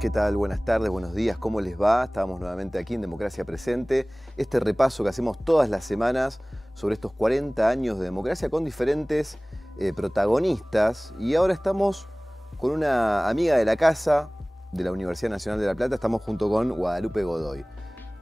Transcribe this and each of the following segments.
¿Qué tal? Buenas tardes, buenos días, ¿cómo les va? Estamos nuevamente aquí en Democracia Presente. Este repaso que hacemos todas las semanas sobre estos 40 años de democracia con diferentes eh, protagonistas. Y ahora estamos con una amiga de la casa de la Universidad Nacional de La Plata. Estamos junto con Guadalupe Godoy.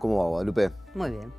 ¿Cómo va, Guadalupe? Muy bien.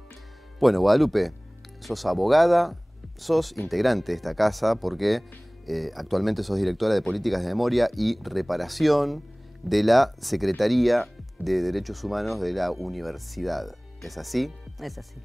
Bueno, Guadalupe, sos abogada, sos integrante de esta casa porque eh, actualmente sos directora de Políticas de Memoria y Reparación de la Secretaría de Derechos Humanos de la Universidad. ¿Es así? Es así.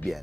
Bien.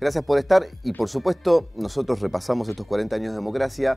Gracias por estar y por supuesto nosotros repasamos estos 40 años de democracia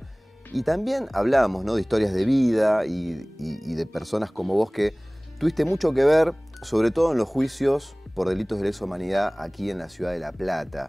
y también hablamos ¿no? de historias de vida y, y de personas como vos que tuviste mucho que ver, sobre todo en los juicios por delitos de lesa humanidad aquí en la ciudad de La Plata.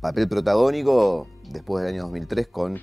Papel protagónico después del año 2003 con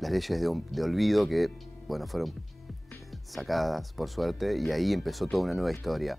las leyes de, de olvido que bueno, fueron sacadas por suerte y ahí empezó toda una nueva historia.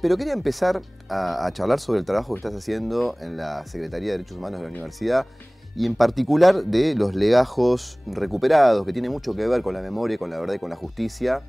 Pero quería empezar a, charlar sobre el trabajo que estás haciendo en la Secretaría de Derechos Humanos de la Universidad y en particular de los legajos recuperados, que tiene mucho que ver con la memoria, con la verdad y con la justicia.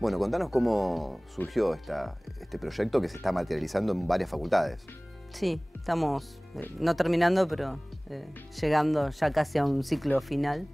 Bueno, contanos cómo surgió este proyecto que se está materializando en varias facultades. Sí, estamos eh, no terminando, pero eh, llegando ya casi a un ciclo final.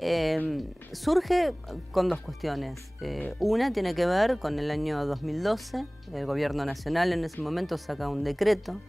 Eh, surge con dos cuestiones. Eh, una tiene que ver con el año 2012. El gobierno nacional en ese momento saca un decreto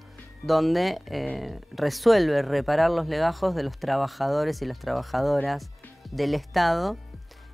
donde eh, resuelve reparar los legajos de los trabajadores y las trabajadoras del Estado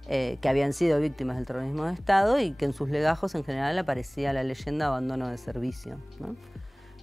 eh, que habían sido víctimas del terrorismo de Estado y que en sus legajos en general aparecía la leyenda abandono de servicio.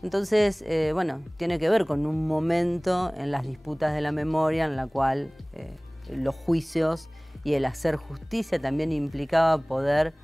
Entonces, bueno, tiene que ver con un momento en las disputas de la memoria en la cual los juicios y el hacer justicia también implicaba poder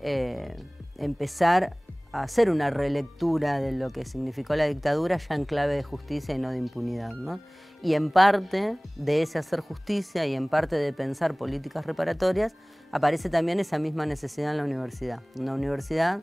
eh, empezar a hacer una relectura de lo que significó la dictadura ya en clave de justicia y no de impunidad. ¿no? Y en parte de ese hacer justicia y en parte de pensar políticas reparatorias, aparece también esa misma necesidad en la universidad. Una universidad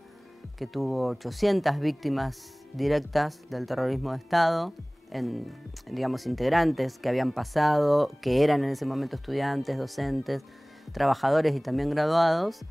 que tuvo 800 víctimas directas del terrorismo de Estado, en, digamos, integrantes que habían pasado, que eran en ese momento estudiantes, docentes, trabajadores y también graduados,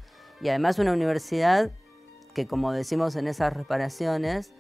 y además una universidad que, como decimos en esas reparaciones,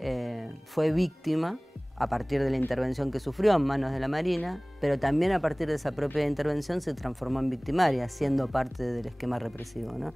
eh, fue víctima a partir de la intervención que sufrió en manos de la Marina, pero también a partir de esa propia intervención se transformó en victimaria, siendo parte del esquema represivo. ¿no?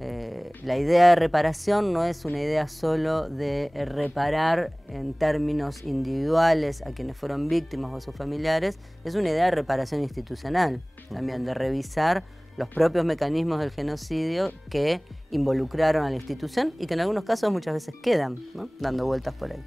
Eh, la idea de reparación no es una idea solo de reparar en términos individuales a quienes fueron víctimas o a sus familiares, es una idea de reparación institucional, también de revisar los propios mecanismos del genocidio que involucraron a la institución y que en algunos casos muchas veces quedan ¿no? dando vueltas por ahí.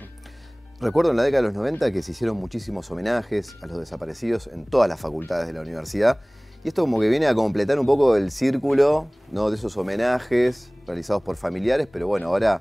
Recuerdo en la década de los 90 que se hicieron muchísimos homenajes a los desaparecidos en todas las facultades de la universidad y esto como que viene a completar un poco el círculo ¿no? de esos homenajes realizados por familiares, pero bueno, ahora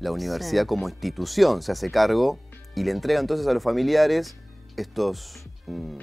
la universidad sí. como institución se hace cargo y le entrega entonces a los familiares estos, mmm,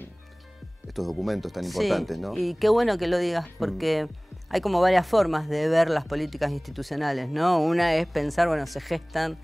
estos documentos tan importantes, sí, ¿no? Y qué bueno que lo digas, porque mm. hay como varias formas de ver las políticas institucionales, ¿no? Una es pensar, bueno, se gestan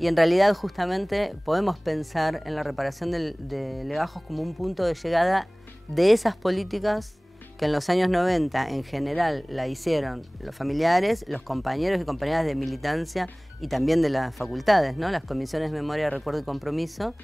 y en realidad justamente podemos pensar en la reparación de, de legajos como un punto de llegada de esas políticas que en los años 90 en general la hicieron los familiares, los compañeros y compañeras de militancia y también de las facultades, ¿no? las comisiones de memoria, recuerdo y compromiso,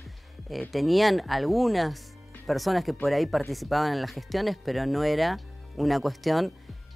eh, tenían algunas personas que por ahí participaban en las gestiones, pero no era una cuestión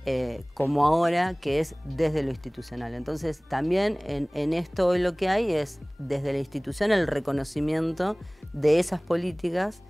eh, como ahora, que es desde lo institucional. Entonces también en, en esto hoy lo que hay es desde la institución el reconocimiento de esas políticas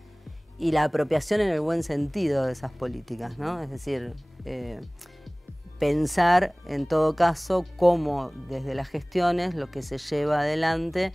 y la apropiación en el buen sentido de esas políticas, ¿no? Es decir, eh, pensar en todo caso cómo desde las gestiones lo que se lleva adelante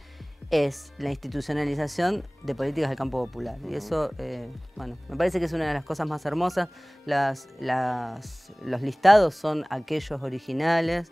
es la institucionalización de políticas del campo popular. Y eso, eh, bueno, me parece que es una de las cosas más hermosas. Los listados son aquellos originales,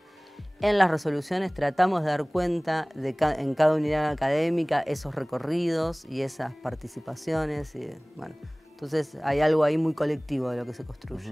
en las resoluciones tratamos de dar cuenta en cada unidad académica esos recorridos y esas participaciones. Y, bueno, entonces hay algo ahí muy colectivo de lo que se construye.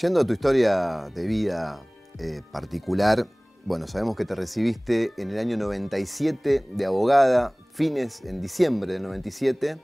Yendo a tu historia de vida eh, particular, bueno, sabemos que te recibiste en el año 97 de abogada, fines en diciembre del 97,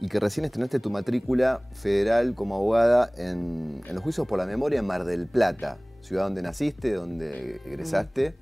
y que recién estrenaste tu matrícula federal como abogada en los juicios por la memoria en Mar del Plata. Ciudad donde naciste, donde egresaste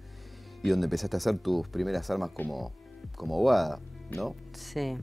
y donde empezaste a hacer tus primeras armas como, como abogada, ¿no? Sí.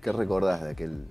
¿Qué recordás de aquel...?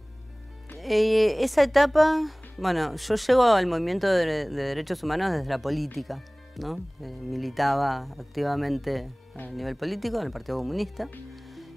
Eh, esa etapa, bueno, yo llego al movimiento de, derechos humanos desde la política, ¿no? Eh, militaba activamente a nivel político en el Partido Comunista.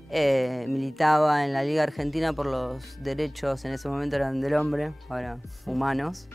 Eh, militaba en la Liga Argentina por los derechos, en ese momento eran del hombre, ahora humanos.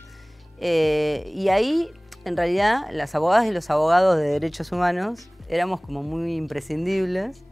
y ahí, en realidad, las abogadas y los abogados de derechos humanos éramos como muy imprescindibles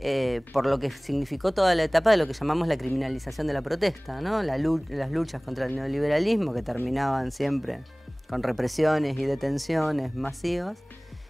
eh, por lo que significó toda la etapa de lo que llamamos la criminalización de la protesta, ¿no? las luchas contra el neoliberalismo que terminaban siempre con represiones y detenciones masivas.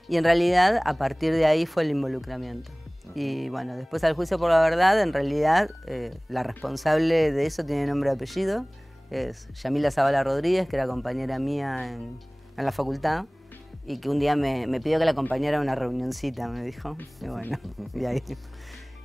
Y en realidad a partir de ahí fue el involucramiento. Y bueno, después al juicio por la verdad, en realidad eh, la responsable de eso tiene nombre y apellido, es Yamila Zavala Rodríguez, que era compañera mía en la facultad y que un día me, pidió que la acompañara a una reunioncita, me dijo. Y bueno, y ahí,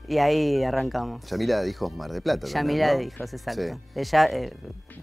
y ahí arrancamos. Yamila de Hijos Mar de Plata. Yamila de Hijos, exacto. Ella eh,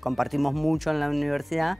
compartimos mucho en la universidad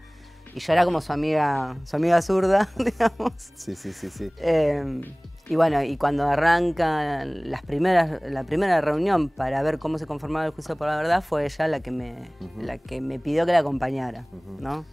y yo era como su amiga, su amiga zurda, digamos. Sí, sí, sí, sí. Em, y bueno, y cuando arranca las primeras, la primera reunión para ver cómo se conformaba el juicio por la verdad, fue ella la que me, la que me pidió que la acompañara, ¿no?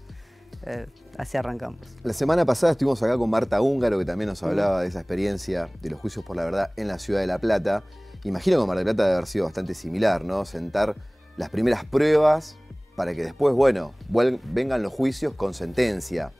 Eh, así arrancamos. La semana pasada estuvimos acá con Marta Húngaro, que también nos hablaba de esa experiencia de los juicios por la verdad en la ciudad de La Plata. Imagino que Mar del Plata debe haber sido bastante similar, ¿no? Sentar las primeras pruebas para que después, bueno, vengan los juicios con sentencia.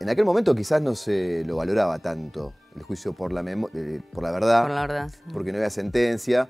En aquel momento quizás no se lo valoraba tanto el juicio por la, eh, por la verdad, por la verdad porque no había sentencia,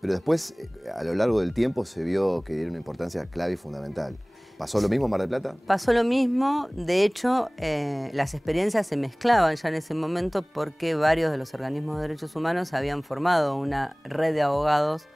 pero después, eh, a lo largo del tiempo, se vio que era una importancia clave y fundamental. ¿Pasó lo mismo en Mar del Plata? Pasó lo mismo, de hecho eh, las experiencias se mezclaban ya en ese momento porque varios de los organismos de derechos humanos habían formado una red de abogados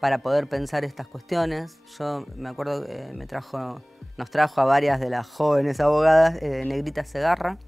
para poder pensar estas cuestiones. Yo me acuerdo que me trajo, nos trajo a varias de las jóvenes abogadas, eh, Negrita Segarra.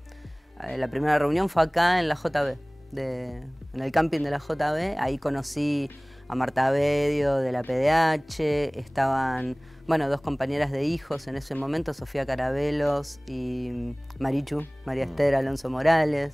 Eh, la primera reunión fue acá en la JB, en el camping de la JB. Ahí conocí a Marta Bedio de la PDH, estaban bueno, dos compañeras de hijos en ese momento, Sofía Carabelos y Marichu, María mm. Esther Alonso Morales.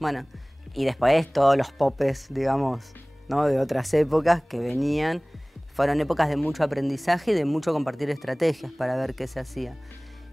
Bueno, y después todos los popes, digamos, ¿no? de otras épocas que venían. Fueron épocas de mucho aprendizaje y de mucho compartir estrategias para ver qué se hacía.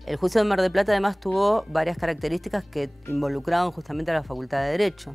El juicio de Mar del Plata además tuvo varias características que involucraban justamente a la Facultad de Derecho.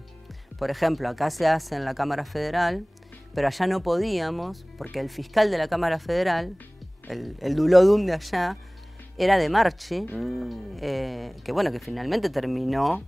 Por ejemplo, acá se hace en la Cámara Federal, pero allá no podíamos porque el fiscal de la Cámara Federal, el, el Dulodum de allá, era de Marchi, mm. eh, que bueno, que finalmente terminó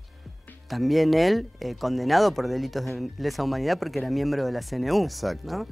también él eh, condenado por delitos de lesa humanidad porque era miembro de la CNU. Exacto.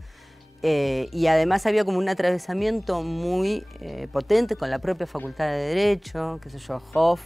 Eh, y además había como un atravesamiento muy potente con la propia Facultad de Derecho, qué sé yo, Hoff,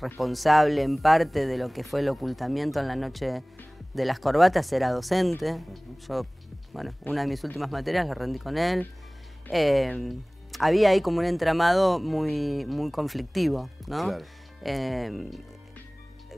responsable en parte de lo que fue el ocultamiento en la noche de las corbatas, era docente. Yo, bueno, una de mis últimas materias la rendí con él. Eh, había ahí como un entramado muy, muy conflictivo, ¿no? Eh,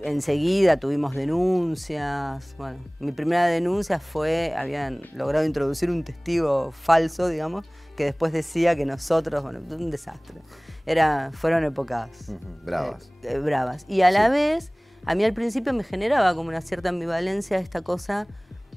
enseguida tuvimos denuncias. Bueno, mi primera denuncia fue, habían logrado introducir un testigo falso, digamos, que después decía que nosotros, bueno, un desastre. Era, fueron épocas bravas. Eh, bravas. Y a la vez, a mí al principio me generaba como una cierta ambivalencia esta cosa,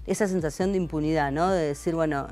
esa sensación de impunidad, ¿no? De decir, bueno,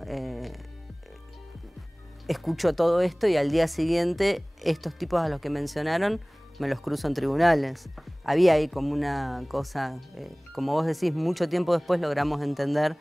escucho todo esto y al día siguiente estos tipos a los que mencionaron me los cruzo en tribunales. Había ahí como una cosa, eh, como vos decís, mucho tiempo después logramos entender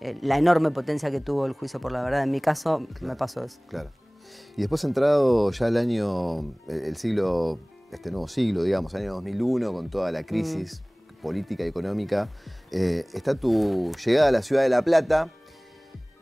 eh, la enorme potencia que tuvo el juicio por la verdad. En mi caso me pasó eso. Claro. Y después entrado ya el año, el siglo, este nuevo siglo, digamos, año 2001, con toda la crisis mm. política y económica, eh, está tu llegada a la ciudad de La Plata,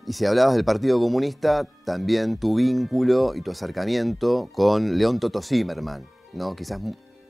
y si hablabas del Partido Comunista, también tu vínculo y tu acercamiento con León Toto Zimmerman. ¿no? Quizás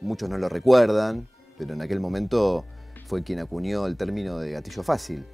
muchos no lo recuerdan, pero en aquel momento fue quien acuñó el término de gatillo fácil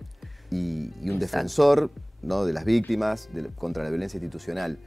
y, un defensor ¿no? de las víctimas contra la violencia institucional.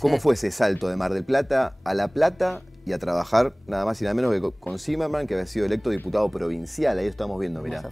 ¿Cómo fue ese salto de Mar del Plata a La Plata y a trabajar nada más y nada menos que con Zimmerman, que había sido electo diputado provincial? Ahí lo estamos viendo, mirá.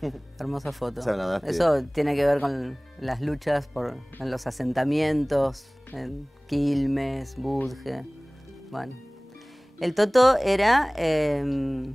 Hermosa foto. Eso tiene que ver con las luchas por, en los asentamientos, en Quilmes, Budge. Bueno. El Toto era, em,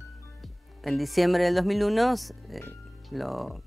en diciembre del 2001, eh, lo,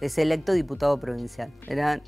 es electo diputado provincial. Eran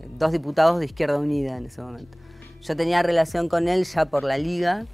eh, dos diputados de Izquierda Unida en ese momento. Yo tenía relación con él ya por la liga.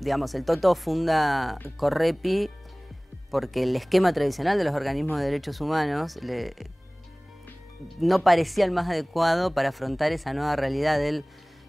Digamos, el Toto funda Correpi porque el esquema tradicional de los organismos de derechos humanos no parecía el más adecuado para afrontar esa nueva realidad. Él,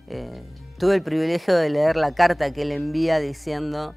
eh, tuve el privilegio de leer la carta que él envía diciendo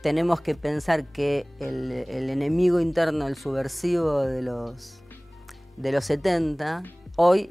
tenemos que pensar que el, enemigo interno, el subversivo de los, de los 70, hoy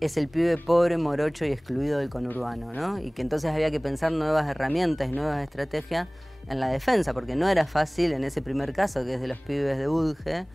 es el pibe pobre, morocho y excluido del conurbano, ¿no? Y que entonces había que pensar nuevas herramientas y nuevas estrategias en la defensa, porque no era fácil en ese primer caso, que es de los pibes de Budge,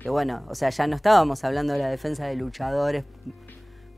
que bueno, o sea, ya no estábamos hablando de la defensa de luchadores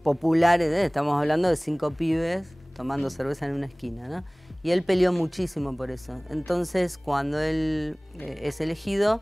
populares, ¿eh? estamos hablando de cinco pibes tomando cerveza en una esquina, ¿no? Y él peleó muchísimo por eso. Entonces, cuando él eh, es elegido,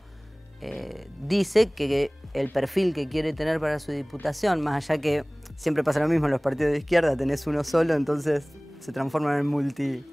eh, dice que el perfil que quiere tener para su diputación, más allá que siempre pasa lo mismo en los partidos de izquierda, tenés uno solo, entonces se transforma en multi,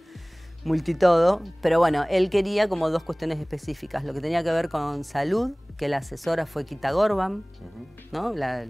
multitodo. Pero bueno, él quería como dos cuestiones específicas, lo que tenía que ver con salud, que la asesora fue Kita Gorban, ¿no? la,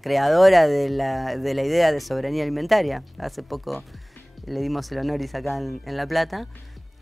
creadora de la, idea de soberanía alimentaria. Hace poco le dimos el honoris acá en La Plata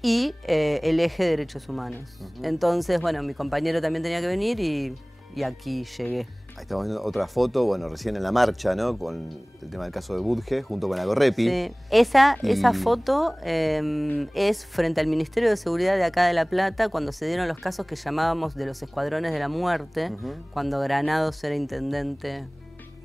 y eh, el eje de derechos humanos. Entonces, bueno, mi compañero también tenía que venir y, aquí llegué. Ahí estamos viendo otra foto, bueno, recién en la marcha, ¿no? Con el tema del caso de Budge, junto con Agorrepi. Sí, esa, esa foto em, es frente al Ministerio de Seguridad de acá de La Plata, cuando se dieron los casos que llamábamos de los escuadrones de la muerte, cuando Granados era intendente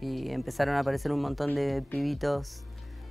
y empezaron a aparecer un montón de pibitos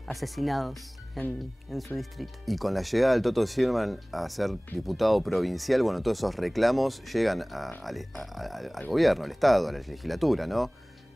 asesinados en, su distrito. Y con la llegada del Toto Sierman a ser diputado provincial, bueno, todos esos reclamos llegan al gobierno, al Estado, a la legislatura, ¿no?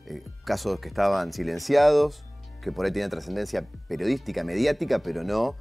Eh, casos que estaban silenciados, que por ahí tenían trascendencia periodística, mediática, pero no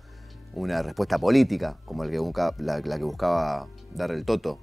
una respuesta política, como el que la, que buscaba dar el Toto.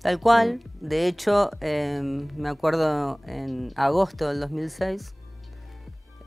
Tal cual, de hecho, em, me acuerdo en agosto del 2006,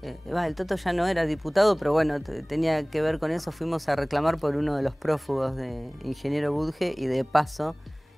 eh, el Toto ya no era diputado, pero bueno, tenía que ver con eso. Fuimos a reclamar por uno de los prófugos de Ingeniero Budge y de paso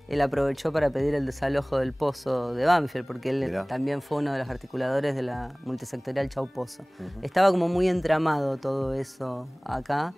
él aprovechó para pedir el desalojo del pozo de Banfield, porque él también fue uno de los articuladores de la multisectorial Chau Pozo. Estaba como muy entramado todo eso acá.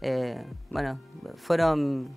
Eh, bueno, fueron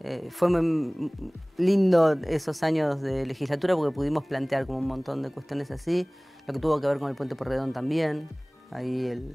eh, fue muy lindo esos años de legislatura porque pudimos plantear como un montón de cuestiones así lo que tuvo que ver con el puente Porredón también. Ahí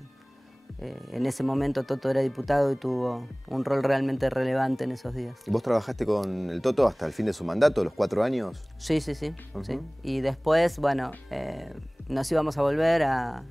eh, en ese momento Toto era diputado y tuvo un rol realmente relevante en esos días. ¿Y vos trabajaste con el Toto hasta el fin de su mandato, los cuatro años? Sí, sí, sí. sí. Y después, bueno, eh, nos íbamos a volver a,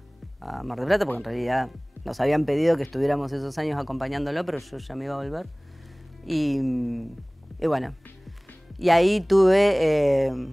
Mar del Plata porque en realidad nos habían pedido que estuviéramos esos años acompañándolo, pero yo ya me iba a volver. Y, bueno, y ahí tuve... Eh,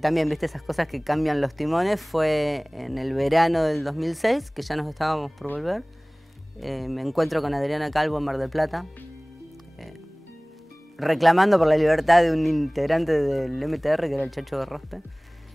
también, viste, esas cosas que cambian los timones, fue en el verano del 2006, que ya nos estábamos por volver. Eh, me encuentro con Adriana Calvo en Mar del Plata, eh, reclamando por la libertad de un integrante del MTR, que era el Chacho de Rospe.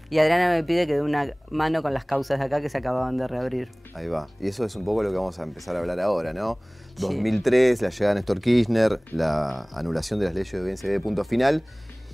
Y Adriana me pide que dé una mano con las causas de acá que se acababan de reabrir. Ahí va. Y eso es un poco lo que vamos a empezar a hablar ahora, ¿no? 2003, la llegada de Néstor Kirchner, la anulación de las leyes de BNCD, punto final,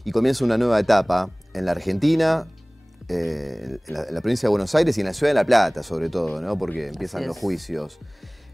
y comienza una nueva etapa en la Argentina, eh, en, la, provincia de Buenos Aires y en la ciudad de La Plata, sobre todo, ¿no? porque empiezan los juicios.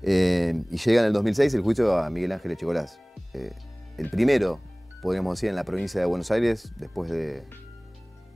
Eh, y llega en el 2006 el juicio a Miguel Ángel Echecolás. Eh, el primero, podríamos decir, en la provincia de Buenos Aires, después de,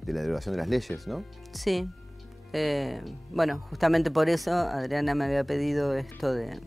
la derogación de las leyes, ¿no? Sí. bueno, justamente por eso Adriana me había pedido esto de,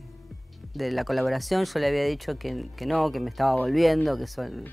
la colaboración. Yo le había dicho que, no, que me estaba volviendo, que son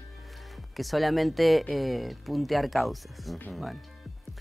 que solamente eh, puntear causas. bueno,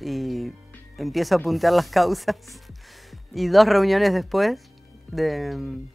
y empiezo a puntear las causas y dos reuniones después de,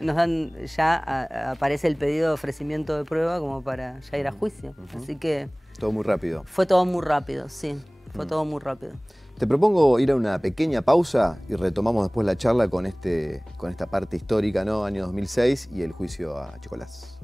nos dan, ya aparece el pedido de ofrecimiento de prueba como para ya ir a juicio. Así que... Todo muy rápido. Fue todo muy rápido, sí. Fue todo muy rápido. Te propongo ir a una pequeña pausa y retomamos después la charla con, este, con esta parte histórica, ¿no? Año 2006 y el juicio a Chocolás.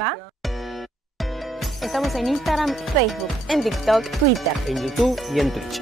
¿Va? Estamos en Instagram, Facebook, en TikTok, Twitter. En YouTube y en Twitch.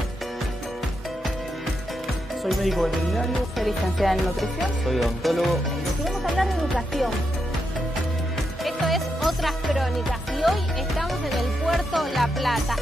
Soy médico veterinario. Soy licenciada en nutrición. Soy odontólogo. Queremos hablar de educación. Esto es Otras Crónicas y hoy estamos en el puerto La Plata.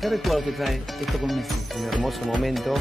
¿Qué recuerdo te trae esto con Messi? Un hermoso momento.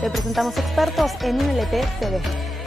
Te presentamos expertos en UNLP TV.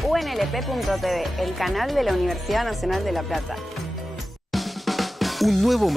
UNLP.tv, el canal de la Universidad Nacional de La Plata. Un nuevo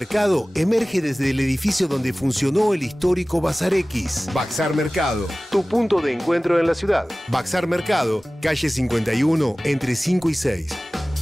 mercado emerge desde el edificio donde funcionó el histórico Bazar X. Baxar Mercado, tu punto de encuentro en la ciudad. Baxar Mercado, calle 51, entre 5 y 6.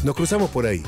Nos cruzamos por ahí.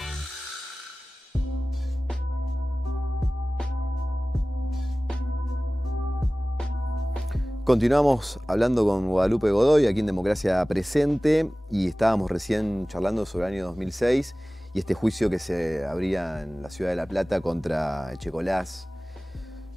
Continuamos hablando con Guadalupe Godoy aquí en Democracia Presente y estábamos recién charlando sobre el año 2006 y este juicio que se abría en la ciudad de La Plata contra Echecolás.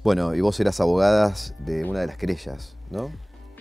Bueno, y vos eras abogada de una de las querellas, ¿no?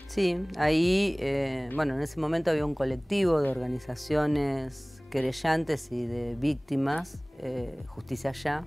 Sí, ahí, eh, bueno, en ese momento había un colectivo de organizaciones querellantes y de víctimas, eh, Justicia Ya,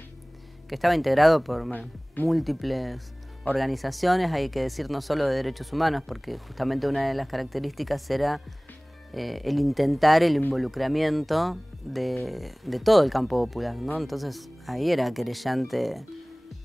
que estaba integrado por múltiples organizaciones, hay que decir no solo de derechos humanos, porque justamente una de las características era eh, el intentar el involucramiento de, todo el campo popular, ¿no? Entonces ahí era querellante,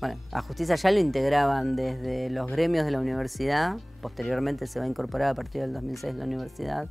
bueno, a Justicia ya lo integraban desde los gremios de la universidad, posteriormente se va a incorporar a partir del 2006 la universidad,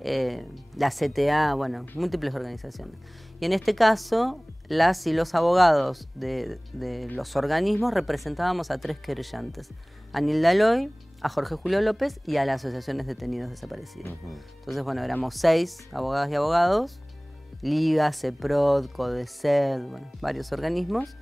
eh, la CTA, bueno, múltiples organizaciones. Y en este caso, las y los abogados de, de los organismos representábamos a tres querellantes, a Nilda Loy, a Jorge Julio López y a las asociaciones detenidos desaparecidos. Entonces, bueno, éramos seis abogadas y abogados, Liga, CEPROD, CODECED, bueno, varios organismos.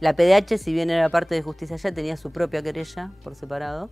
La PDH, si bien era parte de Justicia Ya, tenía su propia querella por separado.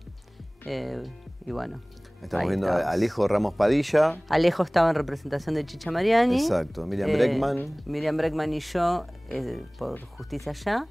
Eh, y bueno. Estamos ahí viendo a Alejo Ramos Padilla. Alejo estaba en representación de Chicha Mariani. Exacto, Miriam Eh, Breckman. Miriam Breckman y yo eh, por Justicia Ya.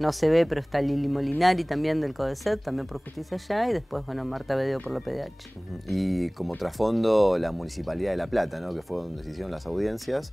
No se ve, pero está Lili Molinari también del CODECET, también por Justicia Ya. Y después, bueno, Marta Bedeo por la PDH. Y como trasfondo la Municipalidad de La Plata, ¿no? que fue donde se hicieron las audiencias.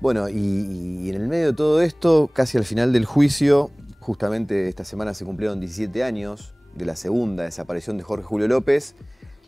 Bueno, y, y en el medio de todo esto, casi al final del juicio, justamente esta semana se cumplieron 17 años de la segunda desaparición de Jorge Julio López,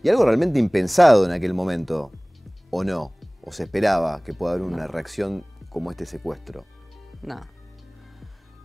y algo realmente impensado en aquel momento, ¿o no? ¿O se esperaba que pueda haber una reacción como este secuestro? No.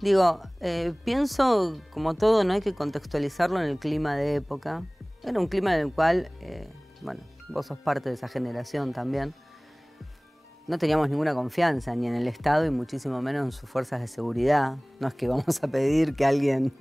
Digo, eh, pienso, como todo, no hay que contextualizarlo en el clima de época. Era un clima en el cual, eh, bueno, vos sos parte de esa generación también. No teníamos ninguna confianza ni en el Estado y muchísimo menos en sus fuerzas de seguridad. No es que vamos a pedir que alguien,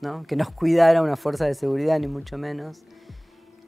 ¿no? que nos cuidara una fuerza de seguridad, ni mucho menos.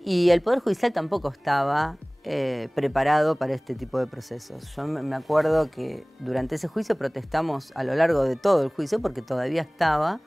Y el Poder Judicial tampoco estaba eh, preparado para este tipo de procesos. Yo me acuerdo que durante ese juicio protestamos a lo largo de todo el juicio porque todavía estaba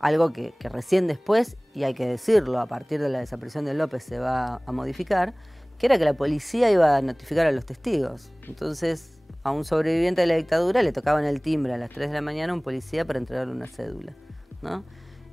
algo que, recién después, y hay que decirlo, a partir de la desaparición de López se va a modificar, que era que la policía iba a notificar a los testigos. Entonces, a un sobreviviente de la dictadura le tocaban el timbre a las 3 de la mañana a un policía para entregarle una cédula. ¿no?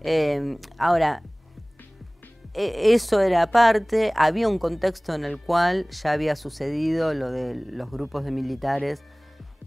Eh, ahora, eso era aparte, había un contexto en el cual ya había sucedido lo de los grupos de militares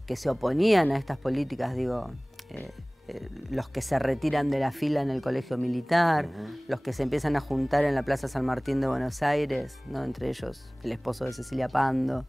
que se oponían a estas políticas, digo, eh, eh, los que se retiran de la fila en el colegio militar, los que se empiezan a juntar en la Plaza San Martín de Buenos Aires, ¿no? entre ellos el esposo de Cecilia Pando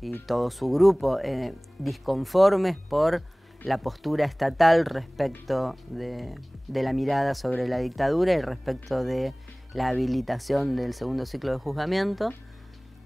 y todo su grupo, eh, disconformes por la postura estatal respecto de, de la mirada sobre la dictadura y respecto de la habilitación del segundo ciclo de juzgamiento.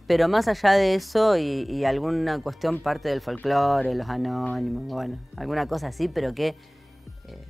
Pero más allá de eso y, y alguna cuestión parte del folclore, los anónimos, bueno, alguna cosa así, pero que eh,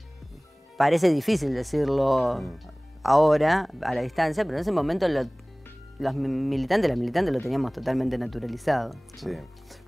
parece difícil decirlo ahora, a la distancia, pero en ese momento lo los militantes, las militantes lo teníamos totalmente naturalizado. Sí,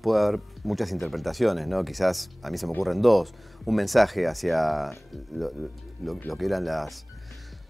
puede haber muchas interpretaciones, ¿no? Quizás a mí se me ocurren dos. Un mensaje hacia lo, lo- lo que eran las,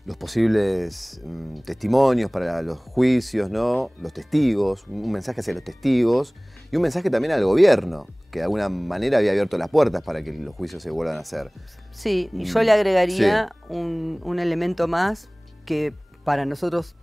los posibles mm, testimonios para los juicios, ¿no? Los testigos, un mensaje hacia los testigos y un mensaje también al gobierno, que de alguna manera había abierto las puertas para que los juicios se vuelvan a hacer. Sí, y Mm, yo le agregaría un, un elemento más que para nosotros,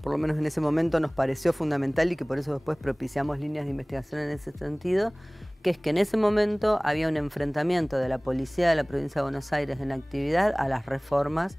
por lo menos en ese momento, nos pareció fundamental y que por eso después propiciamos líneas de investigación en ese sentido, que es que en ese momento había un enfrentamiento de la policía de la provincia de Buenos Aires en actividad a las reformas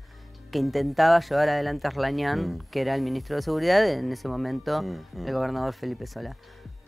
que intentaba llevar adelante Arlañán, Mm. que era el ministro de Seguridad, en ese momento Mm, mm. el gobernador Felipe Solá.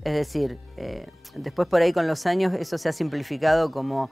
Es decir, eh, después por ahí con los años eso se ha simplificado como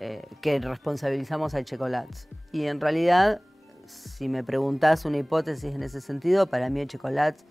eh, que responsabilizamos a Checolats. Y en realidad, si me preguntás una hipótesis en ese sentido, para mí Checolats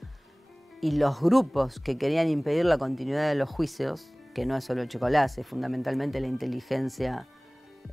y los grupos que querían impedir la continuidad de los juicios, que no es solo Checolats, es fundamentalmente la inteligencia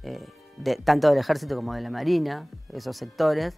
eh, de- tanto del ejército como de la marina, esos sectores,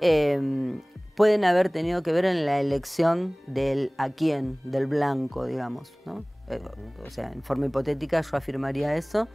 eh, pueden haber tenido que ver en la elección del a quién, del blanco, digamos. ¿no? Eh, o sea, en forma hipotética yo afirmaría eso,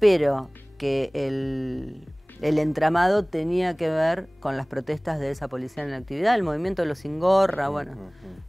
pero que el, el entramado tenía que ver con las protestas de esa policía en la actividad, el movimiento de los sin gorra, bueno.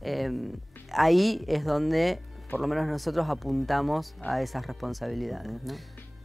eh, ahí es donde por lo menos nosotros apuntamos a esas responsabilidades. ¿no?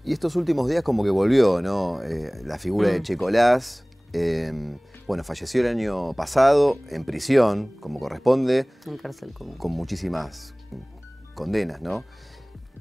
Y estos últimos días como que volvió, ¿no? Eh, la figura de Mm. Checolás. eh, bueno, falleció el año pasado en prisión, como corresponde, En cárcel común. con muchísimas condenas, ¿no?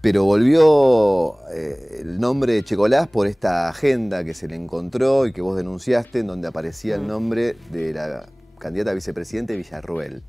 Pero volvió eh, el nombre de Checolás por esta agenda que se le encontró y que vos denunciaste, en donde aparecía el Mm. nombre de la candidata a vicepresidente Villarruel.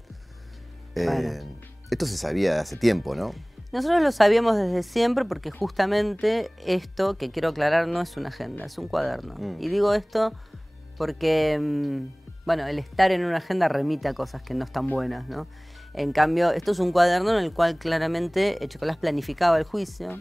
Eh, Bueno. Esto se sabía de hace tiempo, ¿no? Nosotros lo sabíamos desde siempre porque justamente esto, que quiero aclarar, no es una agenda, es un cuaderno. Mm. Y digo esto porque, mm, bueno, el estar en una agenda remite a cosas que no están buenas, ¿no? En cambio, esto es un cuaderno en el cual claramente Chocolás planificaba el juicio.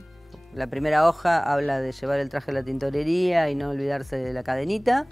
La primera hoja habla de llevar el traje a la tintorería y no olvidarse de la cadenita.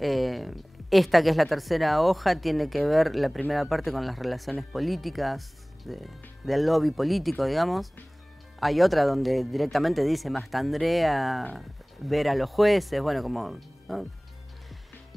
Eh, esta, que es la tercera hoja, tiene que ver la primera parte con las relaciones políticas, de- del lobby político, digamos. Hay otra donde directamente dice Mastandrea, ver a los jueces, bueno, como...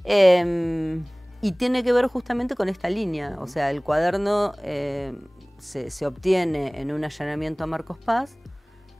Em, y tiene que ver justamente con esta línea, o sea, el cuaderno eh, se, se obtiene en un allanamiento a Marcos Paz,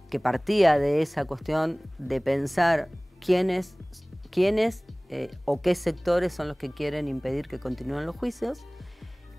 que partía de esa cuestión de pensar quiénes, quiénes eh, o qué sectores son los que quieren impedir que continúen los juicios,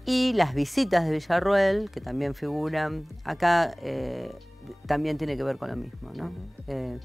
y las visitas de Villarroel, que también figuran acá, eh, también tiene que ver con lo mismo. ¿no? Eh,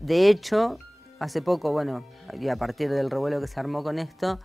de hecho, hace poco, bueno, y a partir del revuelo que se armó con esto,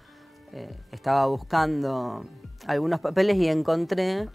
eh, estaba buscando algunos papeles y encontré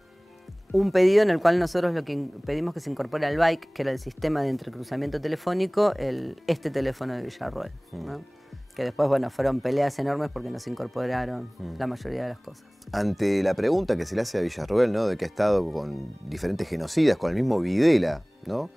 un pedido en el cual nosotros lo que pedimos que se incorpore al bike, que era el sistema de entrecruzamiento telefónico, el, este teléfono de Villarroel. ¿no? Que después, bueno, fueron peleas enormes porque nos incorporaron la mayoría de las cosas. Ante la pregunta que se le hace a Villarroel, ¿no? De que ha estado con diferentes genocidas, con el mismo Videla, ¿no?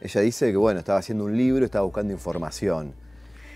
Ella dice que, bueno, estaba haciendo un libro, estaba buscando información.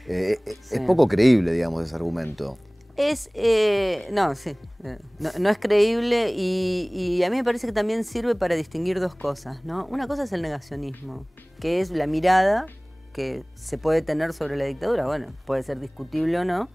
Eh, eh, Sí. Es poco creíble, digamos, ese argumento. Es, eh, no, sí, eh, no, no es creíble y, y a mí me parece que también sirve para distinguir dos cosas, ¿no? Una cosa es el negacionismo, que es la mirada que se puede tener sobre la dictadura. Bueno, puede ser discutible o no,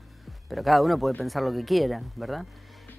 pero cada uno puede pensar lo que quiera, ¿verdad?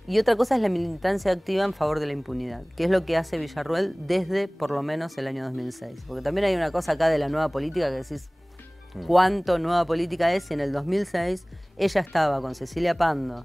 Y otra cosa es la militancia activa en favor de la impunidad, que es lo que hace Villarruel desde por lo menos el año 2006. Porque también hay una cosa acá de la nueva política que decís, cuánto nueva política es si en el 2006 ella estaba con Cecilia Pando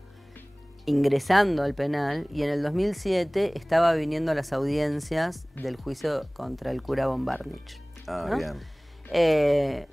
ingresando al penal y en el 2007 estaba viniendo a las audiencias del juicio contra el cura Bombarnich. Ah, ¿no? bien. Eh,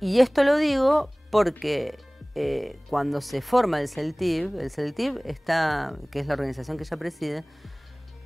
y esto lo digo porque eh, cuando se forma el CELTIB, el CELTIB está, que es la organización que ella preside,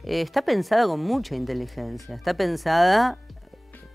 eh, está pensada con mucha inteligencia, está pensada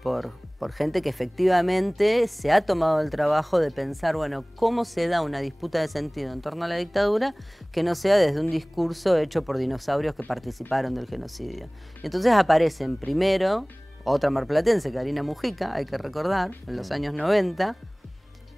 por, por gente que efectivamente se ha tomado el trabajo de pensar, bueno, cómo se da una disputa de sentido en torno a la dictadura que no sea desde un discurso hecho por dinosaurios que participaron del genocidio. Entonces aparecen primero otra marplatense, Karina Mujica, hay que recordar, en los años 90,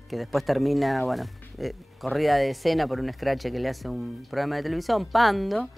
que después termina, bueno, eh, corrida de escena por un scratch que le hace un programa de televisión, Pando,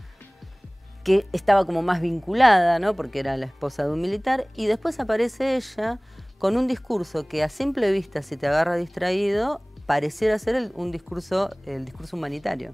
que estaba como más vinculada, ¿no? Porque era la esposa de un militar, y después aparece ella con un discurso que a simple vista, si te agarra distraído, pareciera ser un discurso, el discurso humanitario.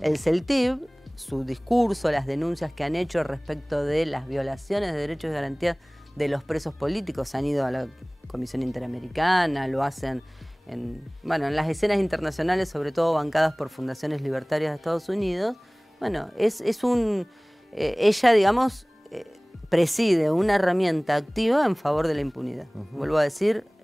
El CELTIB, su discurso, las denuncias que han hecho respecto de las violaciones de derechos y garantías de los presos políticos, han ido a la Comisión Interamericana, lo hacen en, bueno, en las escenas internacionales, sobre todo bancadas por fundaciones libertarias de Estados Unidos. Bueno, es, es un, eh, ella, digamos, eh, preside una herramienta activa en favor de la impunidad. Vuelvo a decir,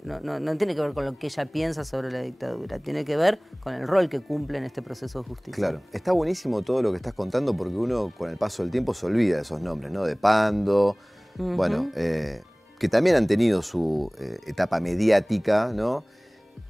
no, no, tiene que ver con lo que ella piensa sobre la dictadura, tiene que ver con el rol que cumple en este proceso de justicia. Claro, está buenísimo todo lo que estás contando porque uno con el paso del tiempo se olvida de esos nombres, ¿no? De Pando, bueno, eh, que también han tenido su eh, etapa mediática, ¿no?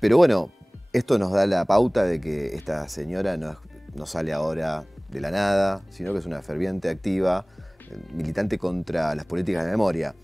Pero bueno, esto nos da la pauta de que esta señora no, sale ahora de la nada, sino que es una ferviente, activa, eh, militante contra las políticas de memoria.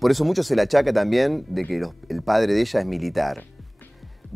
Por eso mucho se le achaca también de que el padre de ella es militar.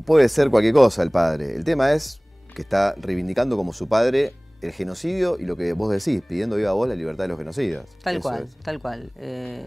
Puede ser cualquier cosa el padre. El tema es que está reivindicando como su padre el genocidio y lo que vos decís, pidiendo viva voz la libertad de los genocidas. Tal cual, tal cual. Eh,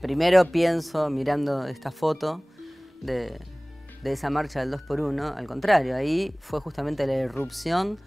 primero pienso, mirando esta foto de, esa marcha del 2 por 1 al contrario, ahí fue justamente la irrupción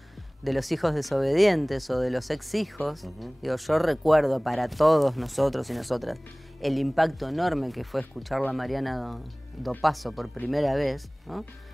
de los hijos desobedientes o de los ex hijos. Digo, yo recuerdo para todos nosotros y nosotras el impacto enorme que fue escucharla a Mariana Dopaso por primera vez,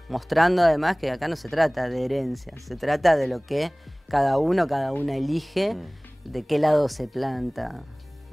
mostrando además que acá no se trata de herencia, se trata de lo que cada uno, cada una elige, mm. de qué lado se planta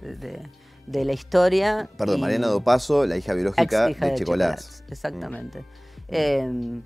de, la historia. Perdón, Mariana Dopaso, la hija biológica de, Checolás. Exactamente. Mm. Em,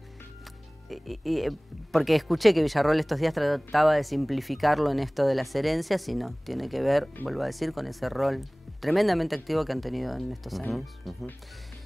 porque escuché que Villarroel estos días trataba de simplificarlo en esto de las herencias y no, tiene que ver, vuelvo a decir, con ese rol tremendamente activo que han tenido en estos años.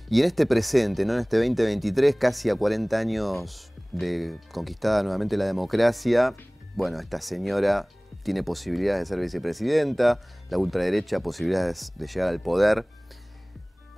Y en este presente, ¿no? en este 2023, casi a 40 años de conquistada nuevamente la democracia, bueno, esta señora tiene posibilidades de ser vicepresidenta, la ultraderecha posibilidades de llegar al poder.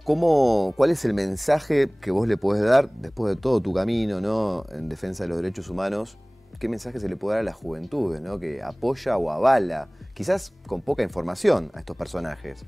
¿Cómo, ¿Cuál es el mensaje que vos le podés dar después de todo tu camino ¿no? en defensa de los derechos humanos? ¿Qué mensaje se le puede dar a la juventud ¿no? que apoya o avala, quizás con poca información, a estos personajes?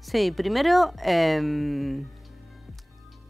Sí, primero, em,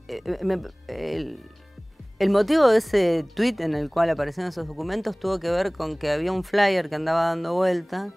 eh, el, motivo de ese tweet en el cual aparecieron esos documentos tuvo que ver con que había un flyer que andaba dando vuelta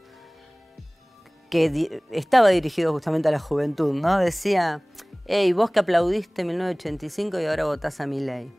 que estaba dirigido justamente a la juventud, ¿no? Decía, hey, vos que aplaudiste en 1985 y ahora votás a mi ley,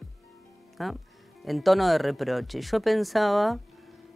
En tono de reproche. Yo pensaba,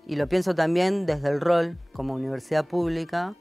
y lo pienso también desde el rol como universidad pública,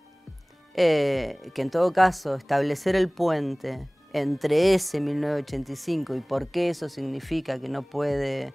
eh, que en todo caso establecer el puente entre ese 1985 y por qué eso significa que no puede,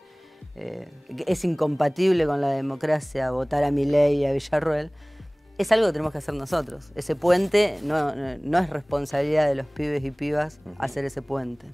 eh, es incompatible con la democracia votar a Milei y a Villarroel, es algo que tenemos que hacer nosotros. Ese puente no, es responsabilidad de los pibes y pibas hacer ese puente.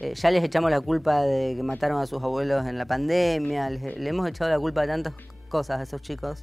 Eh, ya les echamos la culpa de que mataron a sus abuelos en la pandemia, le hemos echado la culpa de tantas cosas a esos chicos.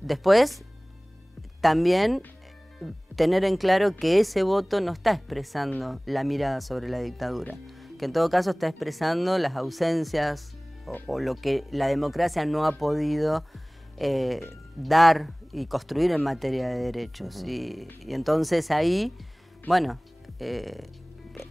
después también tener en claro que ese voto no está expresando la mirada sobre la dictadura, que en todo caso está expresando las ausencias o, lo que la democracia no ha podido eh, dar y construir en materia de derechos. y, entonces ahí, bueno, eh,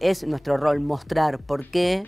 es nuestro rol mostrar por qué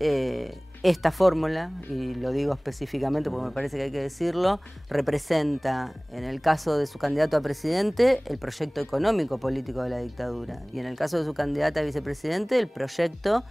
eh, esta fórmula, y lo digo específicamente porque me parece que hay que decirlo, representa, en el caso de su candidato a presidente, el proyecto económico político de la dictadura. Y en el caso de su candidata a vicepresidente, el proyecto,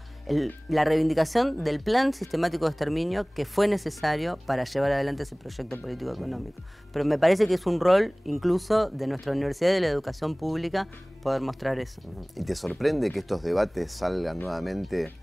la reivindicación del plan sistemático de exterminio que fue necesario para llevar adelante ese proyecto político económico. Pero me parece que es un rol incluso de nuestra Universidad de la Educación Pública poder mostrar eso. ¿Y te sorprende que estos debates salgan nuevamente?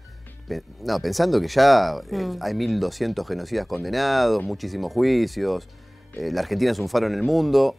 No, pensando que ya eh, mm. hay 1.200 genocidas condenados, muchísimos juicios, eh, la Argentina es un faro en el mundo,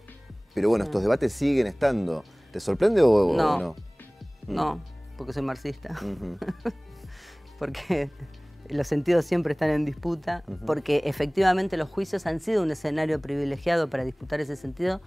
pero bueno, estos mm. debates siguen estando. ¿Te sorprende o no? No, mm. porque soy marxista. porque los sentidos siempre están en disputa, porque efectivamente los juicios han sido un escenario privilegiado para disputar ese sentido,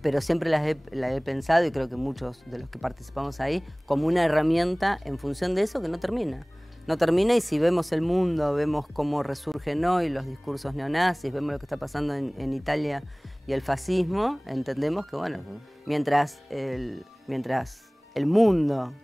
pero siempre las he, he, pensado, y creo que muchos de los que participamos ahí, como una herramienta en función de eso que no termina no termina y si vemos el mundo, vemos cómo resurgen hoy los discursos neonazis, vemos lo que está pasando en, Italia y el fascismo, entendemos que, bueno, mientras, el, mientras el mundo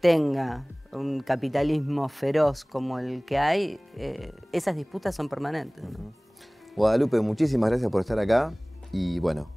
tenga un capitalismo feroz como el que hay, eh, esas disputas son permanentes. Guadalupe, muchísimas gracias por estar acá y bueno,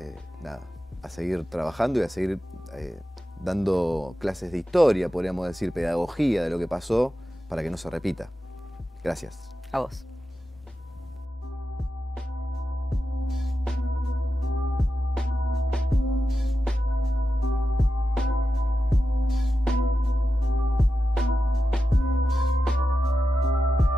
eh, nada, a seguir trabajando y a seguir eh, dando clases de historia, podríamos decir, pedagogía de lo que pasó para que no se repita. Gracias. A vos.